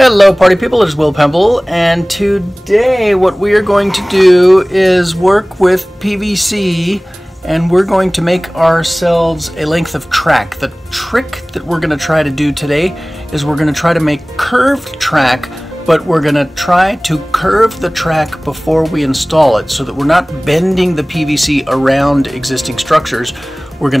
Hello party people, it is Will Pemble and today what we are going to do is work with PVC and we're going to make ourselves a length of track. The trick that we're going to try to do today is we're going to try to make curved track but we're going to try to curve the track before we install it so that we're not bending the PVC around existing structures. We're going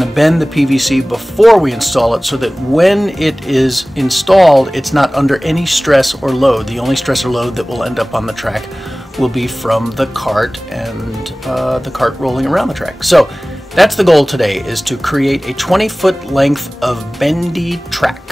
to bend the PVC before we install it so that when it is installed, it's not under any stress or load. The only stress or load that will end up on the track will be from the cart and uh, the cart rolling around the track. So that's the goal today, is to create a 20 foot length of bendy track.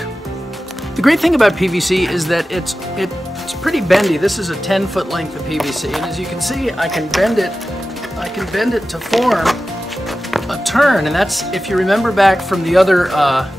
The great thing about PVC is that it's it it's pretty bendy. This is a 10 foot length of PVC and as you can see I can bend it I can bend it to form a turn and that's if you remember back from the other uh,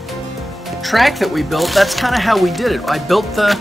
track that we built that's kind of how we did it. I built the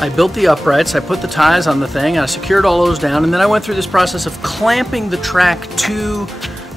I built the uprights, I put the ties on the thing, I secured all those down, and then I went through this process of clamping the track to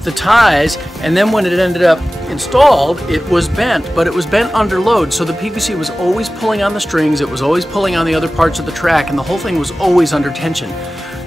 the ties, and then when it ended up installed, it was bent, but it was bent under load, so the PVC was always pulling on the strings, it was always pulling on the other parts of the track, and the whole thing was always under tension.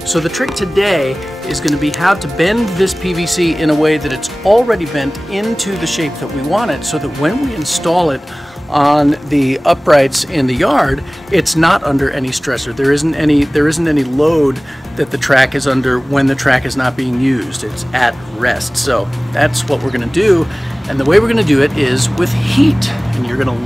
So the trick today is going to be how to bend this PVC in a way that it's already bent into the shape that we want it, so that when we install it on the uprights in the yard, it's not under any stressor. There isn't any there isn't any load that the track is under when the track is not being used. It's at rest. So that's what we're going to do. And the way we're going to do it is with heat. And you're going to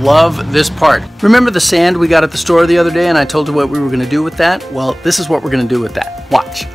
love this part. Remember the sand we got at the store the other day and I told you what we were going to do with that? Well, this is what we're going to do with that. Watch.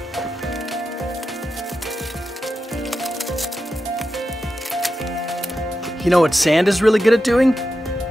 You know what sand is really good at doing?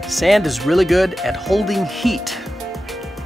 Sand is really good at holding heat.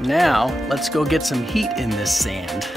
Now, let's go get some heat in this sand.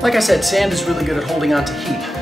Like I said, sand is really good at holding on to heat.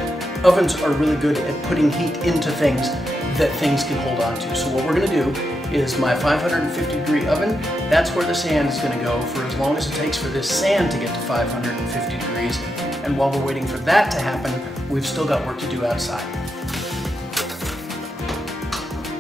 Ovens are really good at putting heat into things that things can hold on to. So what we're gonna do is my 550 degree oven, that's where the sand is gonna go for as long as it takes for this sand to get to 550 degrees. And while we're waiting for that to happen, we've still got work to do outside.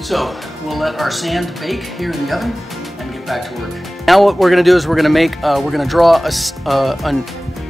So we'll let our sand bake here in the oven and get back to work. Now what we're gonna do is we're gonna make, uh, we're gonna draw a, uh, an,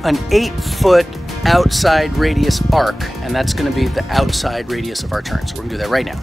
an eight foot outside radius arc, and that's gonna be the outside radius of our turn. So we're gonna do that right now.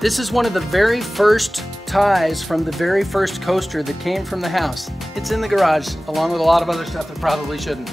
This is one of the very first ties from the very first coaster that came from the house. It's in the garage, along with a lot of other stuff that probably shouldn't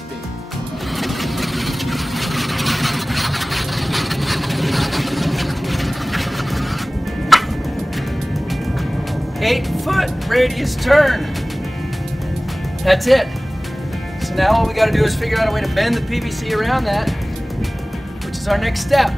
radius turn. That's it. So now all we gotta do is figure out a way to bend the PVC around that, which is our next step.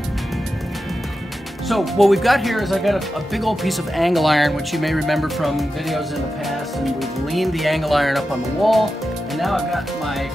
So what we've got here is I got a, a, big old piece of angle iron, which you may remember from videos in the past, and we've leaned the angle iron up on the wall, and now I've got my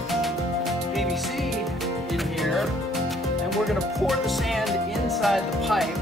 PVC in here, and we're gonna pour the sand inside the pipe,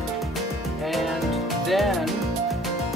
and then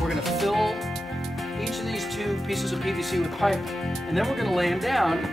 we're gonna fill each of these two pieces of PVC with pipe, and then we're gonna lay them down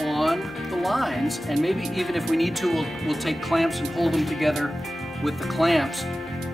on the lines, and maybe even if we need to, we'll, we'll take clamps and hold them together with the clamps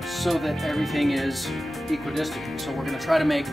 so that everything is equidistant. So we're gonna try to make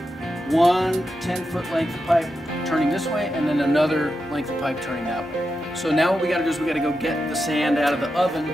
one 10 foot length of pipe turning this way and then another length of pipe turning that way. So now what we gotta do is we gotta go get the sand out of the oven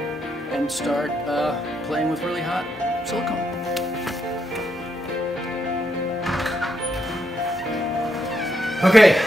and start uh, playing with really hot silicone. Okay,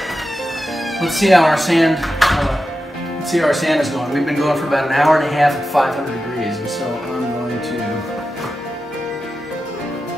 let's see how our sand, uh, let's see how our sand is going. We've been going for about an hour and a half at 500 degrees, and so I'm going to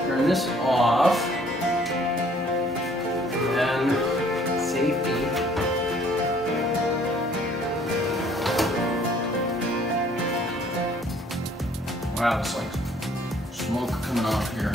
turn this off. And then safety. Wow, it's like smoke coming off here.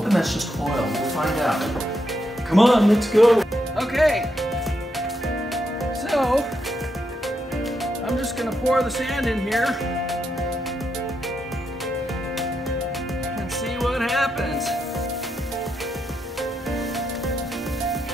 I'm hoping that's just oil. We'll find out. Come on, let's go. Okay. So, I'm just gonna pour the sand in here and see what happens.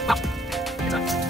Ah.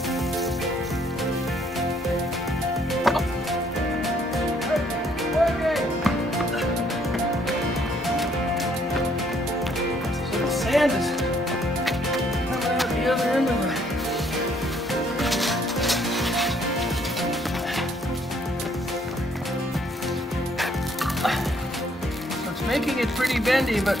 It's making it pretty bendy, but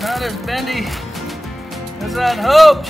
not as bendy as I'd hoped.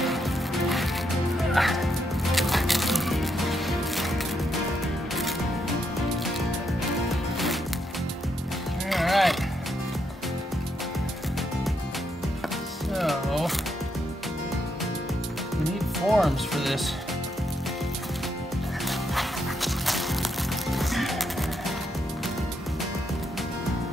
Need forms for this.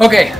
Okay,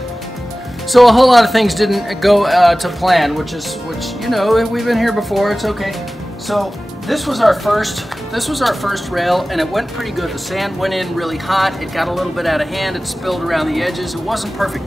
so a whole lot of things didn't go uh, to plan, which is, which you know, we've been here before. It's okay. So this was our first, this was our first rail, and it went pretty good. The sand went in really hot. It got a little bit out of hand. It spilled around the edges. It wasn't perfect,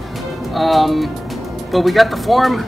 um, but we got the form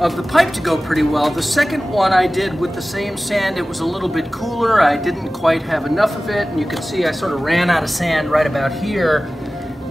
of the pipe to go pretty well. The second one I did with the same sand, it was a little bit cooler. I didn't quite have enough of it, and you can see I sort of ran out of sand right about here.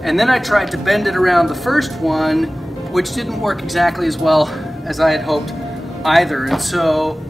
And then I tried to bend it around the first one, which didn't work exactly as well as I had hoped either. And so,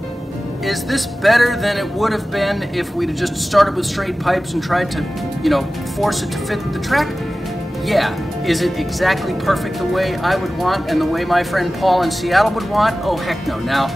is this better than it would have been if we'd have just started with straight pipes and tried to, you know, force it to fit the track? Yeah. Is it exactly perfect the way I would want and the way my friend Paul in Seattle would want? Oh, heck no. Now,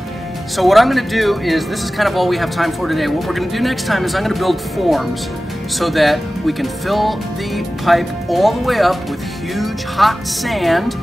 so what I'm going to do is, this is kind of all we have time for today. What we're going to do next time is I'm going to build forms so that we can fill the pipe all the way up with huge hot sand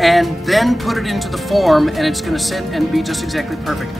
and then put it into the form and it's going to sit and be just exactly perfect.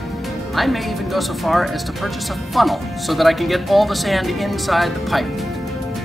I may even go so far as to purchase a funnel so that I can get all the sand inside the pipe.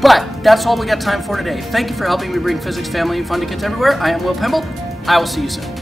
But that's all we got time for today. Thank you for helping me bring physics, family, and fun to kids everywhere. I am Will Pemble. I will see you soon.